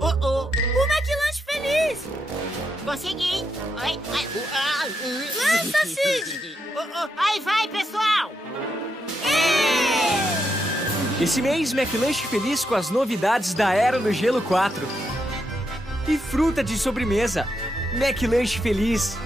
Oh, oh. O McLanche feliz! Consegui. Ai. Lança, Cid! Oh, oh. Aí vai, pessoal. É! Esse mês, McLanche feliz com as novidades da Era no Gelo 4. E fruta de sobremesa. McLanche feliz.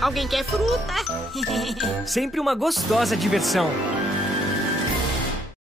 Alguém quer fruta? Sempre uma gostosa diversão.